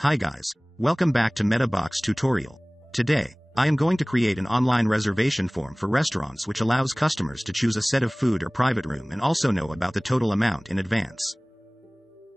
Hi guys. Welcome back to MetaBox tutorial. Today, I am going to create an online reservation form for restaurants which allows customers to choose a set of food or private room and also know about the total amount in advance.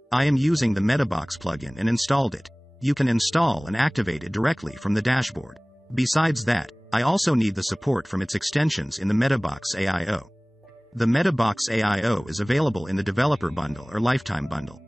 I am using the MetaBox plugin and installed it. You can install and activate it directly from the dashboard. Besides that, I also need the support from its extensions in the MetaBox AIO. The MetaBox AIO is available in the Developer Bundle or Lifetime Bundle.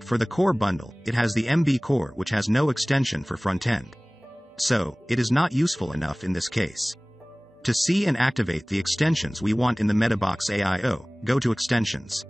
For the core bundle, it has the MB core which has no extension for front-end. So, it is not useful enough in this case. To see and activate the extensions we want in the MetaBox AIO, go to Extensions.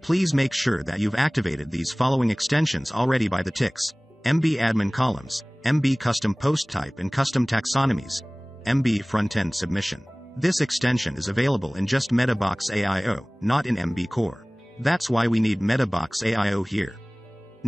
Please make sure that you've activated these following extensions already by the ticks, MB admin columns, MB custom post type and custom taxonomies, MB front-end submission. This extension is available in just MetaBox AIO, not in MB core. That's why we need MetaBox AIO here.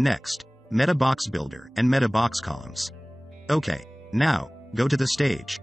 Next, MetaBox Builder and MetaBox Columns. Okay, now, go to the stage.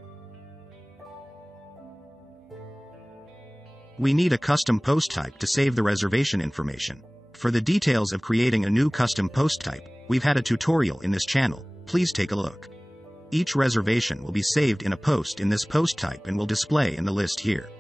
We need a custom post type to save the reservation information. For the details of creating a new custom post type, we've had a tutorial in this channel, please take a look. Each reservation will be saved in a post in this post type and will display in the list here.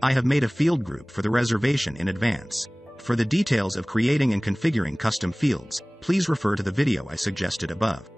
I have made a field group for the reservation in advance. For the details of creating and configuring custom fields, please refer to the video I suggested above.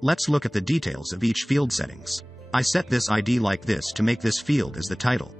Let's look at the details of each field settings. I set this ID like this to make this field as the title.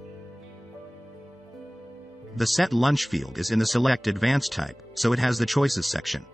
The set lunch field is in the select advanced type, so it has the choices section.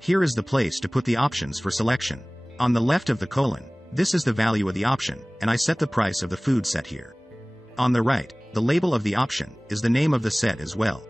Here is the place to put the options for selection. On the left of the colon, this is the value of the option, and I set the price of the food set here. On the right, the label of the option is the name of the set as well.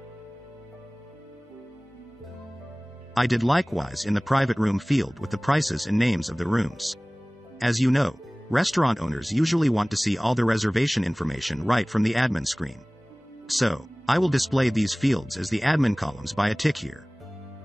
I did likewise in the private room field with the prices and names of the rooms. As you know, restaurant owners usually want to see all the reservation information right from the admin screen. So, I will display these fields as the admin columns by a tick here.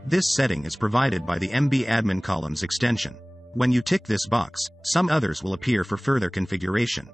This setting is provided by the MB admin columns extension. When you tick this box, some others will appear for further configuration.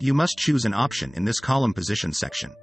You must choose an option in this column position section.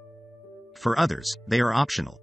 For others, they are optional.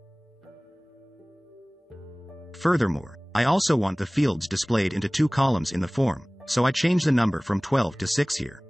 Furthermore, I also want the fields displayed into two columns in the form, so I change the number from 12 to 6 here.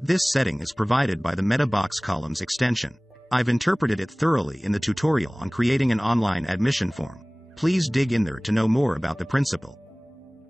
This setting is provided by the MetaBox columns extension. I've interpreted it thoroughly in the tutorial on creating an online admission form. Please dig in there to know more about the principle.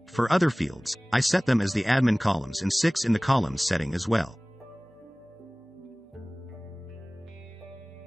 For other fields, I set them as the admin columns and 6 in the columns setting as well.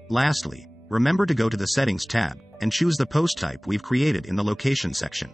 Lastly, remember to go to the Settings tab and choose the post type we've created in the Location section.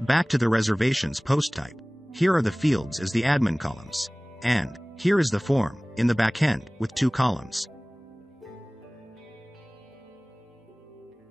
Back to the Reservations post type. Here are the fields as the admin columns. And, here is the form, in the backend, with two columns.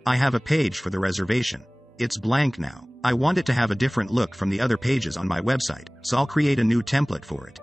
I have a page for the reservation. It's blank now. I want it to have a different look from the other pages on my website, so I'll create a new template for it.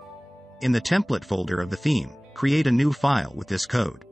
In the template folder of the theme, create a new file with this code.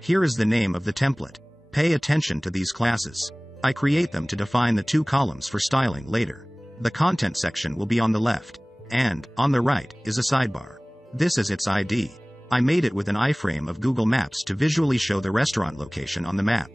Here is the name of the template. Pay attention to these classes. I create them to define the two columns for styling later. The content section will be on the left. And, on the right, is a sidebar. This is its ID. I made it with an iframe of Google Maps to visually show the restaurant location on the map.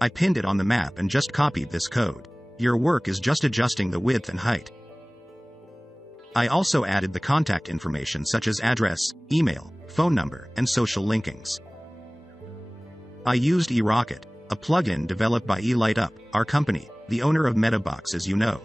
I pinned it on the map and just copied this code. Your work is just adjusting the width and height. I also added the contact information such as address, email, phone number, and social linkings. I used eRocket, a plugin developed by eLightUp, our company, the owner of MetaBox as you know.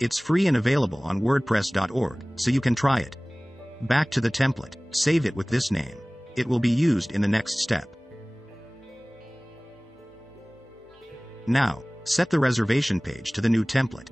It's free and available on WordPress.org, so you can try it. Back to the template, save it with this name. It will be used in the next step. Now, set the reservation page to the new template.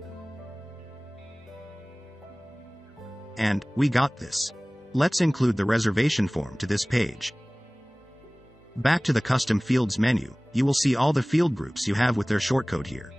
And, we got this. Let's include the reservation form to this page. Back to the Custom Fields menu, you will see all the field groups you have with their shortcode here.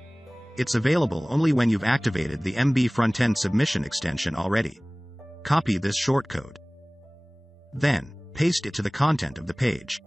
It's available only when you've activated the MB Frontend Submission extension already. Copy this shortcode. Then, paste it to the content of the page.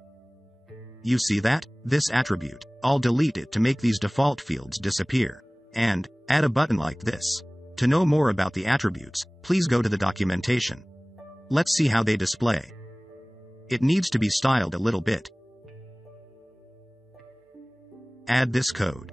You see that? This attribute. I'll delete it to make these default fields disappear. And, add a button like this. To know more about the attributes, please go to the documentation. Let's see how they display. It needs to be styled a little bit. add this code.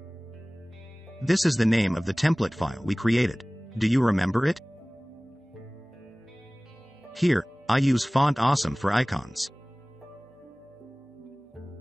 This is the name of the template file we created. Do you remember it? Here, I use Font Awesome for icons.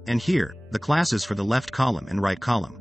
And here, the classes for the left column and right column.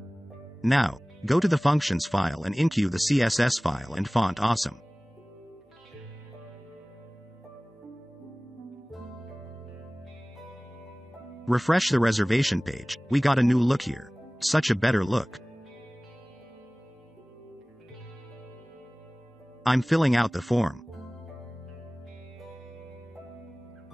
Now, go to the functions file and enqueue the CSS file and Font Awesome. Refresh the reservation page, we got a new look here. Such a better look. I'm filling out the form.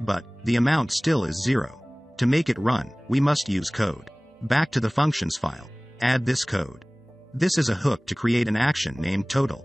But, the amount still is zero. To make it run, we must use code. Back to the functions file. Add this code. This is a hook to create an action named total.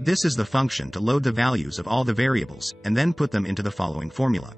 This is the function to load the values of all the variables, and then put them into the following formula.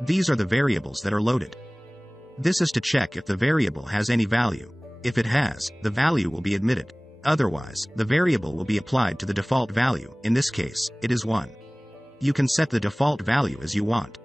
These are the variables that are loaded. This is to check if the variable has any value. If it has, the value will be admitted. Otherwise, the variable will be applied to the default value, in this case, it is 1. You can set the default value as you want.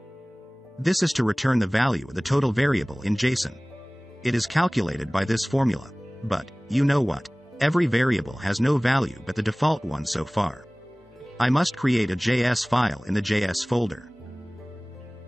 This is to return the value of the total variable in JSON. It is calculated by this formula. But, you know what? Every variable has no value but the default one so far. I must create a JS file in the JS folder.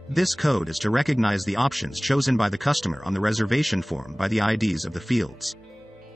This code is to recognize the options chosen by the customer on the reservation form by the IDs of the fields.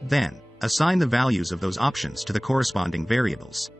Then, assign the values of those options to the corresponding variables.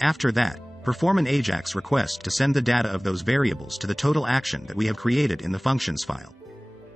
After that, perform an AJAX request to send the data of those variables to the total action that we have created in the functions file.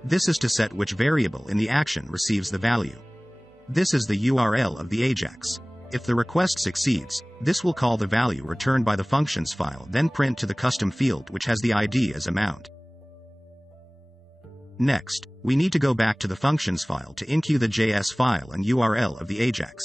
This is to set which variable in the action receives the value. This is the URL of the AJAX. If the request succeeds, this will call the value returned by the functions file then print to the custom field which has the ID as amount. Next, we need to go back to the functions file to enqueue the JS file and URL of the AJAX.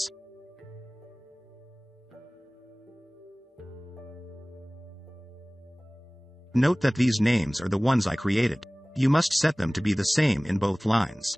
Note that these names are the ones I created. You must set them to be the same in both lines.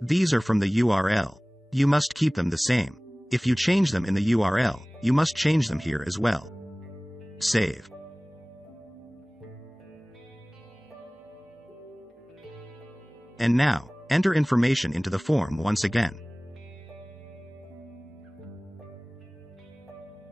These are from the URL. You must keep them the same. If you change them in the URL, you must change them here as well. Save. And now, enter information into the form once again.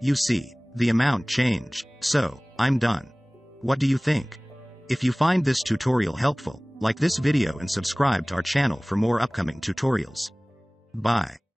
You see, the amount changed, so, I'm done. What do you think? If you find this tutorial helpful, like this video and subscribe to our channel for more upcoming tutorials. Bye.